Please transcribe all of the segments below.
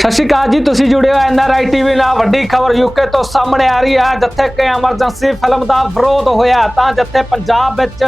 ਸਤਿ ਸ਼੍ਰੀ ਅਕਾਲ ਜੀ, ਤੁਸੀਂ ਜੁੜੇ ਹੋ ਐਨਆਰਆਈ ਟੀਵੀ ਨਾਲ। ਵੱਡੀ ਖਬਰ ਯੂਕੇ ਤੋਂ ਸਾਹਮਣੇ ਆ ਰਹੀ ਹੈ। ਜਿੱਥੇ ਕਿ ਐਮਰਜੈਂਸੀ ਫਿਲਮ ਦਾ ਵਿਰੋਧ ਹੋਇਆ, ਤਾਂ ਜਿੱਥੇ ਪੰਜਾਬ ਵਿੱਚ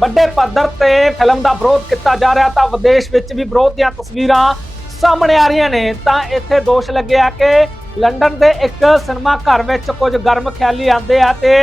ਵੱਡੇ ਪੱਧਰ ਤੇ ਫਿਲਮ ਦਾ ਵਿਰੋਧ ਕੀਤਾ ਜਾ ਰਿਹਾ, ਤਾਂ ਵਿਦੇਸ਼ ਵਿੱਚ ਵੀ ਵਿਰੋਧ ਦੀਆਂ ਤਸਵੀਰਾਂ ਸਾਹਮਣੇ ਆ ਰਹੀਆਂ ਨੇ। ਤਾਂ ਇੱਥੇ ਦੋਸ਼ ਲੱਗਿਆ ਕਿ ਲੰਡਨ ਦੇ ਇੱਕ ਸਿਨੇਮਾ ਘਰ ਵਿੱਚ ਕੁਝ ਗਰਮ ਖਿਆਲੀ ਆਉਂਦੇ ਆ ਤੇ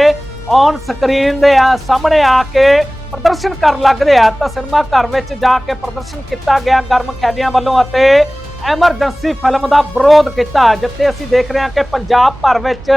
ਔਨ ਸਕਰੀਨ ਦੇ ਸਾਹਮਣੇ ਆ ਕੇ ਪ੍ਰਦਰਸ਼ਨ ਕਰਨ ਲੱਗਦੇ ਆ। ਤਾਂ ਸਿਨੇਮਾ ਘਰ ਵਿੱਚ ਜਾ ਕੇ ਪ੍ਰਦਰਸ਼ਨ ਕੀਤਾ ਗਿਆ ਗਰਮ ਖਿਆਲੀਆਂ ਵੱਲੋਂ ਅਤੇ ਐਮਰਜੈਂਸੀ ਫਿਲਮ ਦਾ ਵਿਰੋਧ ਕੀਤਾ, ਜਿੱਥੇ ਅਸੀਂ ਦੇਖ ਰਹੇ ਹਾਂ ਕਿ ਪੰਜਾਬ ਭਰ ਵਿੱਚ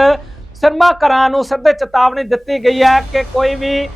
ਸਿਨੇਮਾ ਘਰਾਂ ਨੂੰ ਸਿੱਧੇ ਚੇਤਾਵਨੀ ਦਿੱਤੀ ਗਈ ਹੈ ਕਿ ਕੋਈ ਵੀ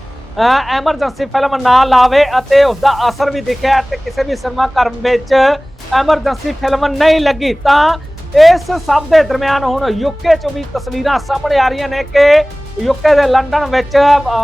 ਐਮਰਜੈਂਸੀ ਫਿਲਮ ਨਾ ਲਾਵੇ ਅਤੇ ਉਸ ਦਾ ਅਸਰ ਵੀ ਦਿਖਿਆ ਹੈ ਤੇ ਕਿਸੇ ਵੀ ਸਿਨੇਮਾ ਘਰ ਵਿੱਚ ਐਮਰਜੈਂਸੀ ਫਿਲਮ ਨਹੀਂ ਲੱਗੀ, ਤਾਂ ਇਸ ਸਭ ਦੇ ਦਰਮਿਆਨ ਹੁਣ ਯੂਕੇ ਚੋਂ ਵੀ ਤਸਵੀਰਾਂ ਸਾਹਮਣੇ ਆ ਰਹੀਆਂ ਨੇ ਕਿ ਯੂਕੇ ਦੇ ਲੰਡਨ ਵਿੱਚ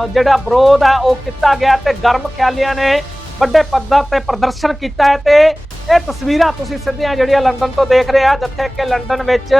ਜਿਹੜਾ ਵਿਰੋਧ ਹੈ ਉਹ ਕੀਤਾ ਗਿਆ ਤੇ ਗਰਮ ਖਿਆਲੀਆਂ ਨੇ ਵੱਡੇ ਪੱਧਰ ਤੇ ਪ੍ਰਦਰਸ਼ਨ ਕੀਤਾ ਹੈ ਤੇ ਇਹ ਤਸਵੀਰਾਂ ਤੁਸੀਂ ਸਿੱਧੀਆਂ ਜਿਹੜੀਆਂ ਲੰਡਨ ਤੋਂ ਦੇਖ ਰਹੇ ਆ, ਜਿੱਥੇ ਕਿ ਲੰਡਨ ਵਿੱਚ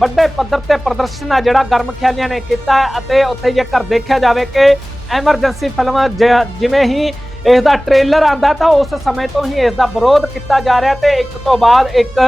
ਵੱਡੇ ਪੱਧਰ ਤੇ ਪ੍ਰਦਰਸ਼ਨ ਆ ਜਿਹੜਾ ਗਰਮ ਖਿਆਲੀਆਂ ਨੇ ਕੀਤਾ ਅਤੇ ਉੱਥੇ ਜੇਕਰ ਦੇਖਿਆ ਜਾਵੇ ਕਿ ਐਮਰਜੈਂਸੀ ਫਿਲਮ ਜ- ਜਿਵੇਂ ਹੀ ਇਸ ਦਾ ਟ੍ਰੇਲਰ ਆਂਦਾ ਤਾਂ ਉਸ ਸਮੇਂ ਤੋਂ ਹੀ ਇਸ ਦਾ ਵਿਰੋਧ ਕੀਤਾ ਜਾ ਰਿਹਾ ਤੇ ਇੱਕ ਤੋਂ ਬਾਅਦ ਇੱਕ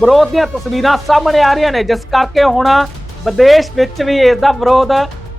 ਵਿਰੋਧ ਦੀਆਂ ਤਸਵੀਰਾਂ ਸਾਹਮਣੇ ਆ ਰਹੀਆਂ ਨੇ, ਜਿਸ ਕਰਕੇ ਹੁਣ ਵਿਦੇਸ਼ ਵਿੱਚ ਵੀ ਇਸ ਦਾ ਵਿਰੋਧ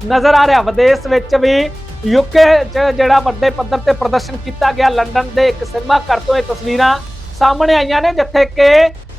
ਨਜ਼ਰ ਆ ਰਿਹਾ। ਵਿਦੇਸ਼ ਵਿੱਚ ਵੀ ਯੂਕੇ 'ਚ ਜਿਹੜਾ ਵੱਡੇ ਪੱਧਰ ਤੇ ਪ੍ਰਦਰਸ਼ਨ ਕੀਤਾ ਗਿਆ, ਲੰਡਨ ਦੇ ਇੱਕ ਸਿਨੇਮਾ ਘਰ ਤੋਂ ਇਹ ਤਸਵੀਰਾਂ ਸਾਹਮਣੇ ਆਈਆਂ ਨੇ, ਜਿੱਥੇ ਕਿ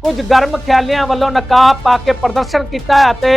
ਕੁਝ ਗਰਮ ਖਿਆਲੀਆਂ ਵੱਲੋਂ ਨਕਾਬ ਪਾ ਕੇ ਪ੍ਰਦਰਸ਼ਨ ਕੀਤਾ ਹੈ ਤੇ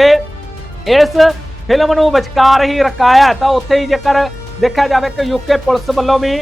ਇਸ ਫਿਲਮ ਨੂੰ ਵਿਚਕਾਰ ਹੀ ਰਕਾਇਆ ਤਾਂ ਉੱਥੇ ਹੀ ਜੇਕਰ ਦੇਖਿਆ ਜਾਵੇ ਕਿ ਯੂਕੇ ਪੁਲਿਸ ਵੱਲੋਂ ਵੀ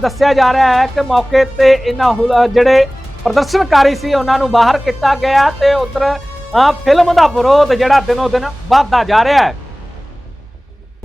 ਦੱਸਿਆ ਜਾ ਰਿਹਾ ਹੈ ਕਿ ਮੌਕੇ ਤੇ ਇਹਨਾਂ ਜਿਹੜੇ ਪ੍ਰਦਰਸ਼ਨਕਾਰੀ ਸੀ, ਉਹਨਾਂ ਨੂੰ ਬਾਹਰ ਕੀਤਾ ਗਿਆ ਤੇ ਉਧਰ ਫਿਲਮ ਦਾ ਵਿਰੋਧ ਜਿਹੜਾ ਦਿਨੋ ਦਿਨ ਵਧਦਾ ਜਾ ਰਿਹਾ ਹੈ।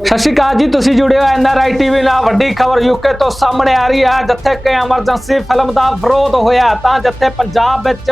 ਸਤਿ ਸ਼੍ਰੀ ਅਕਾਲ ਜੀ, ਤੁਸੀਂ ਜੁੜੇ ਹੋ ਐਨਆਰਆਈ ਟੀਵੀ ਨਾਲ। ਵੱਡੀ ਖਬਰ ਯੂਕੇ ਤੋਂ ਸਾਹਮਣੇ ਆ ਰਹੀ ਹੈ। ਜਿੱਥੇ ਕਿ ਐਮਰਜੈਂਸੀ ਫਿਲਮ ਦਾ ਵਿਰੋਧ ਹੋਇਆ, ਤਾਂ ਜਿੱਥੇ ਪੰਜਾਬ ਵਿੱਚ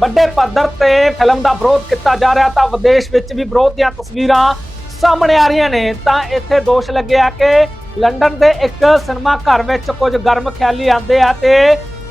ਵੱਡੇ ਪੱਧਰ ਤੇ ਫਿਲਮ ਦਾ ਵਿਰੋਧ ਕੀਤਾ ਜਾ ਰਿਹਾ, ਤਾਂ ਵਿਦੇਸ਼ ਵਿੱਚ ਵੀ ਵਿਰੋਧ ਦੀਆਂ ਤਸਵੀਰਾਂ ਸਾਹਮਣੇ ਆ ਰਹੀਆਂ ਨੇ। ਤਾਂ ਇੱਥੇ ਦੋਸ਼ ਲੱਗਿਆ ਕਿ ਲੰਡਨ ਦੇ ਇੱਕ ਸਿਨੇਮਾ ਘਰ ਵਿੱਚ ਕੁਝ ਗਰਮ ਖਿਆਲੀ ਆਉਂਦੇ ਆ ਤੇ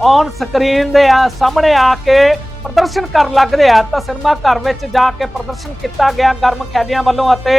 ਔਨ ਸਕਰੀਨ ਦੇ ਸਾਹਮਣੇ ਆ ਕੇ ਪ੍ਰਦਰਸ਼ਨ ਕਰਨ ਲੱਗਦੇ ਆ ਤਾਂ ਸਿਨੇਮਾ ਘਰ ਵਿੱਚ ਜਾ ਕੇ ਪ੍ਰਦਰਸ਼ਨ ਕੀਤਾ ਗਿਆ ਗਰਮ ਖਿਆਲੀਆਂ ਵੱਲੋਂ ਅਤੇ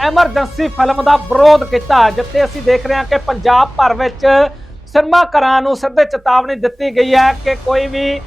ਐਮਰਜੈਂਸੀ ਫਿਲਮ ਦਾ ਵਿਰੋਧ ਕੀਤਾ, ਜਿੱਥੇ ਅਸੀਂ ਦੇਖ ਰਹੇ ਹਾਂ ਕਿ ਪੰਜਾਬ ਭਰ ਵਿੱਚ ਸਿਨੇਮਾ ਘਰਾਂ ਨੂੰ ਸਿੱਧੇ ਚੇਤਾਵਨੀ ਦਿੱਤੀ ਗਈ ਹੈ ਕਿ ਕੋਈ ਵੀ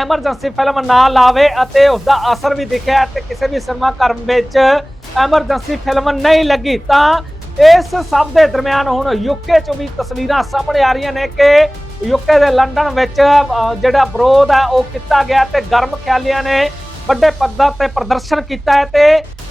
ਐਮਰਜੈਂਸੀ ਫਿਲਮ ਨਾ ਲਾਵੇ ਅਤੇ ਉਸ ਦਾ ਅਸਰ ਵੀ ਦਿਖਿਆ ਹੈ ਤੇ ਕਿਸੇ ਵੀ ਸਿਨੇਮਾ ਘਰ ਵਿੱਚ ਐਮਰਜੈਂਸੀ ਫਿਲਮ ਨਹੀਂ ਲੱਗੀ। ਤਾਂ ਇਸ ਸਭ ਦੇ ਦਰਮਿਆਨ ਹੁਣ ਯੂਕੇ ਚੋਂ ਵੀ ਤਸਵੀਰਾਂ ਸਾਹਮਣੇ ਆ ਰਹੀਆਂ ਨੇ ਕਿ ਯੂਕੇ ਦੇ ਲੰਡਨ ਵਿੱਚ ਜਿਹੜਾ ਵਿਰੋਧ ਹੈ ਉਹ ਕੀਤਾ ਗਿਆ ਤੇ ਗਰਮ ਖਿਆਲੀਆਂ ਨੇ ਵੱਡੇ ਪੱਧਰ ਤੇ ਪ੍ਰਦਰਸ਼ਨ ਕੀਤਾ ਹੈ ਤੇ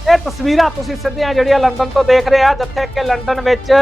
ਇਹ ਤਸਵੀਰਾਂ ਤੁਸੀਂ ਸਿੱਧੀਆਂ ਜਿਹੜੀਆਂ ਲੰਡਨ ਤੋਂ ਦੇਖ ਰਹੇ ਆ, ਜਿੱਥੇ ਕਿ ਲੰਡਨ ਵਿੱਚ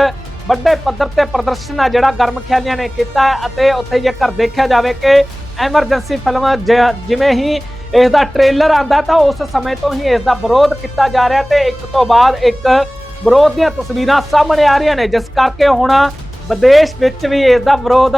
ਵੱਡੇ ਪੱਧਰ ਤੇ ਪ੍ਰਦਰਸ਼ਨ ਆ ਜਿਹੜਾ ਗਰਮ ਖਿਆਲੀਆਂ ਨੇ ਕੀਤਾ ਅਤੇ ਉੱਥੇ ਜੇਕਰ ਦੇਖਿਆ ਜਾਵੇ ਕਿ ਐਮਰਜੈਂਸੀ ਫਿਲਮ ਜਿਵੇਂ ਹੀ ਇਸ ਦਾ ਟ੍ਰੇਲਰ ਆਂਦਾ ਤਾਂ ਉਸ ਸਮੇਂ ਤੋਂ ਹੀ ਇਸ ਦਾ ਵਿਰੋਧ ਕੀਤਾ ਜਾ ਰਿਹਾ ਤੇ ਇੱਕ ਤੋਂ ਬਾਅਦ ਇੱਕ ਵਿਰੋਧ ਦੀਆਂ ਤਸਵੀਰਾਂ ਸਾਹਮਣੇ ਆ ਰਹੀਆਂ ਨੇ, ਜਿਸ ਕਰਕੇ ਹੁਣ ਵਿਦੇਸ਼ ਵਿੱਚ ਵੀ ਇਸ ਦਾ ਵਿਰੋਧ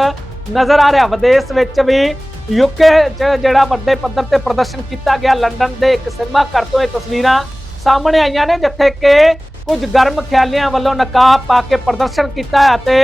ਨਜ਼ਰ ਆ ਰਿਹਾ। ਵਿਦੇਸ਼ ਵਿੱਚ ਵੀ ਯੂਕੇ 'ਚ ਜਿਹੜਾ ਵੱਡੇ ਪੱਧਰ ਤੇ ਪ੍ਰਦਰਸ਼ਨ ਕੀਤਾ ਗਿਆ, ਲੰਡਨ ਦੇ ਇੱਕ ਸਿਨੇਮਾ ਘਰ ਤੋਂ ਇਹ ਤਸਵੀਰਾਂ ਸਾਹਮਣੇ ਆਈਆਂ ਨੇ ਜਿੱਥੇ ਕਿ ਕੁਝ ਗਰਮ ਖਿਆਲੀਆਂ ਵੱਲੋਂ ਨਕਾਬ ਪਾ ਕੇ ਪ੍ਰਦਰਸ਼ਨ ਕੀਤਾ ਹੈ ਤੇ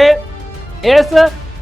ਇਸ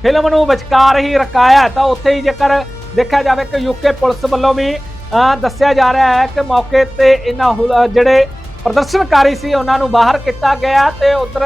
ਫਿਲਮ ਨੂੰ ਵਿਚਕਾਰ ਹੀ ਰਕਾਇਆ ਤਾਂ ਉੱਥੇ ਹੀ ਜੇਕਰ ਦੇਖਿਆ ਜਾਵੇ ਕਿ ਯੂਕੇ ਪੁਲਿਸ ਵੱਲੋਂ ਵੀ ਅਹ, ਦੱਸਿਆ ਜਾ ਰਿਹਾ ਹੈ ਕਿ ਮੌਕੇ ਤੇ ਇਹਨਾਂ ਜਿਹੜੇ ਪ੍ਰਦਰਸ਼ਨਕਾਰੀ ਸੀ ਉਹਨਾਂ ਨੂੰ ਬਾਹਰ ਕੀਤਾ ਗਿਆ ਤੇ ਉਧਰ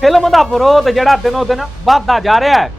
ਫਿਲਮ ਦਾ ਵਿਰੋਧ ਜਿਹੜਾ ਦਿਨੋ ਦਿਨ ਵੱਧਦਾ ਜਾ ਰਿਹਾ ਹੈ।